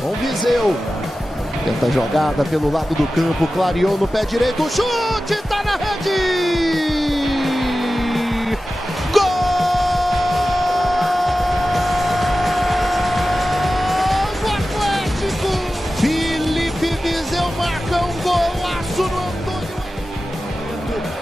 com Viseu. Tenta jogada pelo lado do campo, clareou no pé direito, chute tá na rede! Gol! Atlético! Felipe Viseu marca um golaço no Antônio.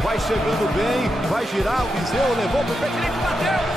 Vai chegando bem, vai girar o Viseu, levou pro pé direito, bateu!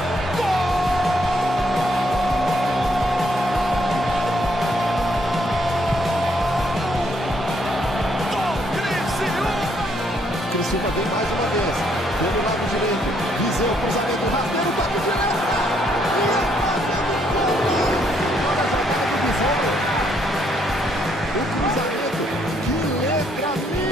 Criciúma vem mais uma vez. Pelo lado direito. Viseu, cruzamento rasteiro, toque direto.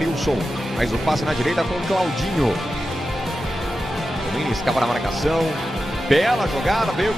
Arilson. Faz o passe na direita com o Claudinho. Domina, escapa na marcação. Bela jogada, veio.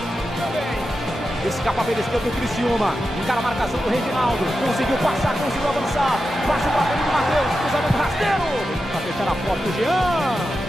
Escapa pela esquerda do Criciúma. Encara a marcação do Reginaldo. Conseguiu passar, conseguiu avançar. Passa para frente do Matheus. Cruzamento rasteiro. Para fechar a porta do Jean.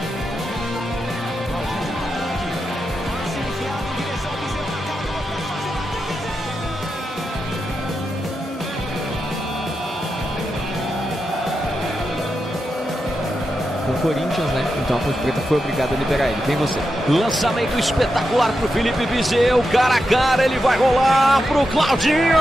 Corinthians, né? Então a Ponte Preta foi obrigada a liberar ele. Vem você. Lançamento espetacular pro Felipe Viseu. Cara a cara, ele vai rolar pro Claudinho.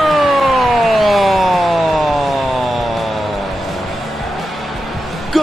Gol!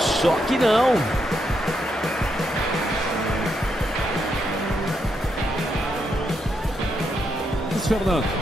Só que não. Fernando.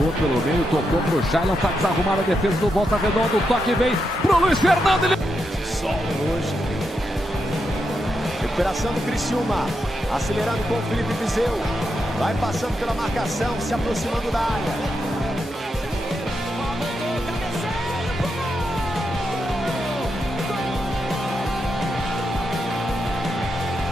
Puxou pelo meio, tocou pro Shaila, tá desarrumada a defesa do Volta Redonda, o toque vem pro Luiz Fernando, ele... Sol hoje. Recuperação do Criciúma. Acelerando com o Felipe Viseu. Vai passando pela marcação, se aproximando da área.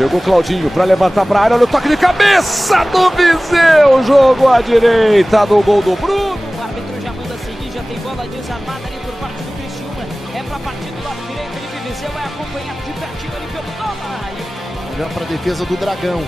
Chegou o Claudinho para levantar para área, olha o toque de cabeça do Viseu, jogo à direita do gol do Bruno. O árbitro já manda seguir, já tem bola desarmada ali por parte do Criciúma. É para partir do lado direito, Felipe Viseu vai acompanhar de pertinho ali pelo Doma. Olha para a defesa do Dragão.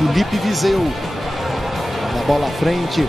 Felipe Viseu. Na bola à frente.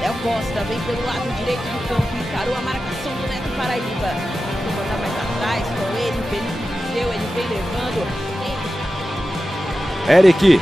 É o Costa, vem pelo lado direito do campo, encarou a marcação do Neto Paraíba. Vou botar mais atrás com ele, Felipe Viseu, ele vem levando. Eric.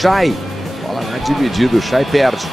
Chay. Bola na dividida, o Chay perde.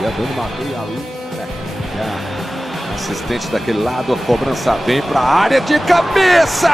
Ia dando uma meia luz. né? E a Assistente daquele lado, a cobrança vem para a área de cabeça.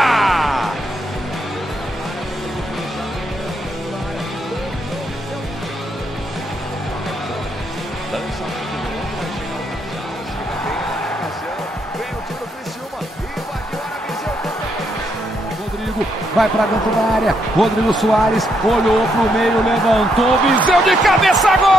Rodrigo vai para dentro da área. Rodrigo Soares olhou pro meio, levantou, Viseu de cabeça, gol!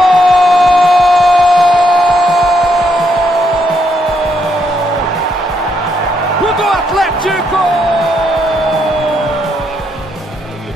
Do Atlético!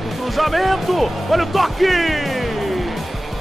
O cruzamento. Olha o toque.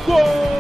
Gol!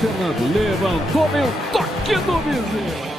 Fernando levantou, meu toque do Viseu.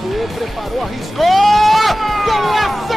Foi, preparou, arriscou. Golaço!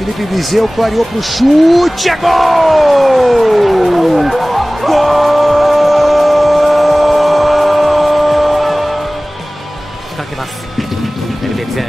Felipe Viseu clareou pro chute, é gol! Gol! 仕掛けますフェリペ・ビゼウ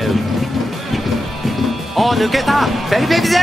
お抜けたフェリペ・ビゼウ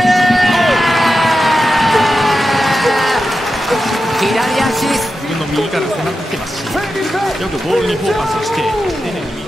左足自分の右から背中来てますしよくボールにフォーカスをして丁寧に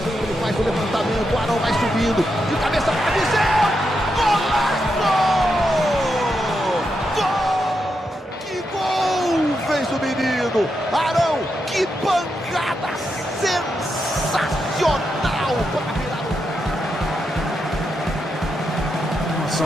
Ele faz o levantamento, o Arão vai subindo, de cabeça para Viseu! Golaço! Gol! Que gol fez o menino! Arão, que pancada sensacional para virar o...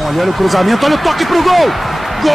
Olha, olha o cruzamento, olha o toque pro gol! Gol!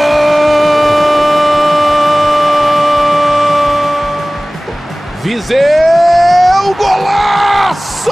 Viseu, golaço!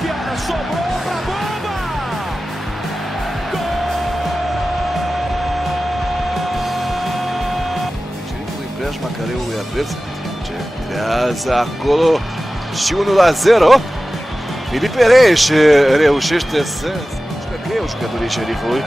Desviada, sobrou pra bomba! empréstimo, care u advers. Ce creează acolo și 1 la 0. Filipe Reș reușește să jucă greu jucătorii șerifului.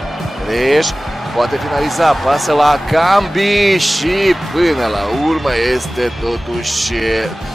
Reș poate finaliza, pasă la Cambi și până la urmă este totuși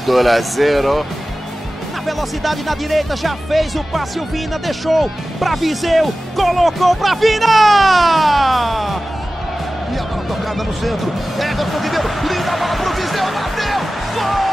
2 la 0. Velocidade na direita, já fez o passe, o Vina deixou pra Viseu, colocou pra Vina! E a bola tocada no centro. Everton Ribeiro, linda bola pro Viseu, bateu! Gol!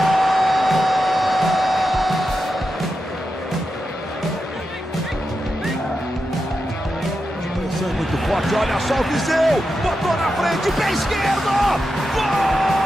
Pressão muito forte, olha só o Viseu! Botou na frente, pé esquerdo! Gol!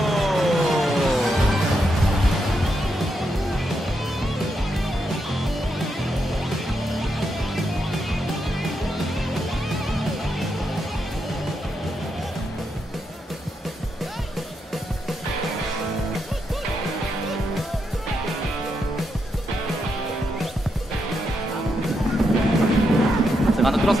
セカンドクロス。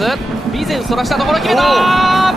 ビゼウそらしたところ決めた。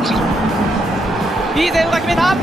ビゼウが決めた。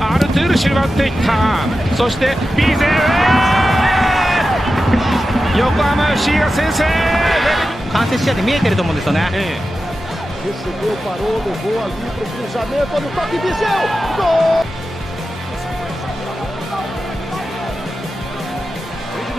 アルトゥールシルバー打っていった。そしてビゼウ横浜 FC が先制。間接視野で見えてると思うんですよね、Recebeu, parou, levou ali pro cruzamento, olha o toque, Viseu! Gol!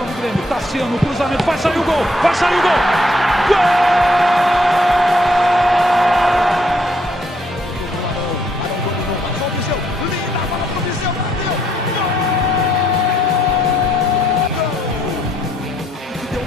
Vem de novo o Grêmio, Tassiano, cruzamento, vai sair o gol, vai sair o gol! Gol!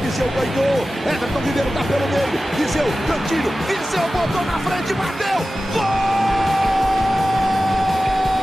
Viseu, ganhou! Everton Ribeiro tá pelo meio, Viseu, cantinho, Viseu botou na frente, bateu! Gol!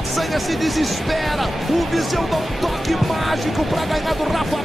Senha se desespera, o Viseu dá um toque mágico pra ganhar do Rafa